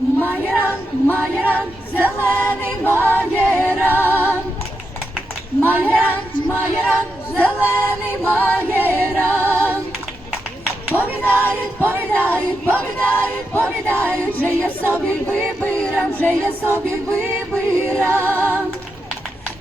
Маєран, Маєран, зелений Маєран. Маєран, Маєран, зелений Маєран. Повідають, повідають, повідають, повідають, вже я собі вибирам, вже я собі вибирам.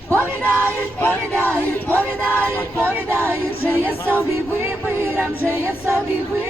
Повідають, повідають, повідають, повідають, вже я собі вибирам, вже я собі вибирам.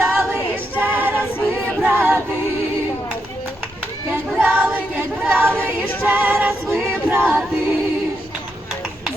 Дали ще раз вибрати. Хоть би дали, хоть би дали ще раз вибрати.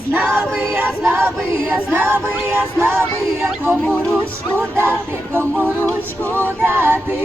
Знав би я, знав би я, знав би я, знав би я, кому ручку дати, кому ручку дати.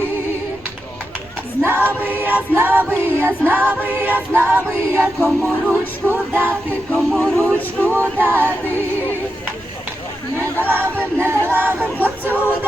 Знав би я, знав би я, знав би я, знав би я, кому ручку дати,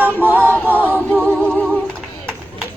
домовому.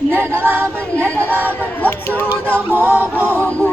Не дала би, не дала би хлопцю домовому.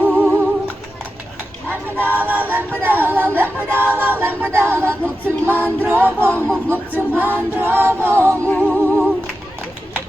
Лемпедала, лемпедала, лемпедала, лемпедала, хлопцю мандровому, хлопцю мандровому.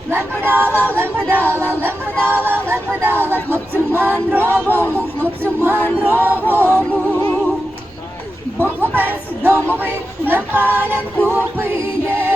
Лемпедала, лемпедала, лемпедала, лемпедала, хлопцю мандровому, хлопцю мандровому. Бо хлопець домовий лепалянку пиє.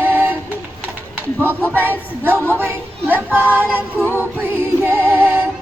Бо хлопець домовий лепалянку пиє.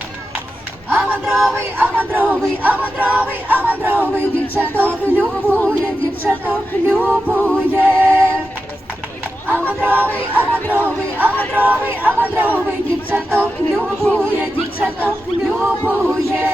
А мандровий, а мандровий, а мандровий, а мандровий, дівчаток любує, дівчаток любує. А мандровий, а мандровий, а мандровий, а мандровий, дівчаток любує, дівчаток любує.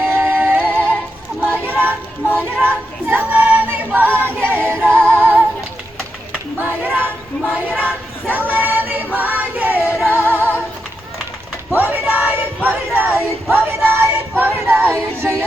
Маєран, маєран, зелений маєран. Маєран, маєран, зелений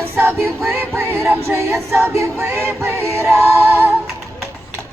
собі вибирам, вже я собі вибирам.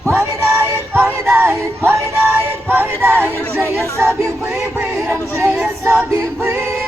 Повідають, повідають, повідають, повідають, вже я собі вибирам, вже я собі вибирам.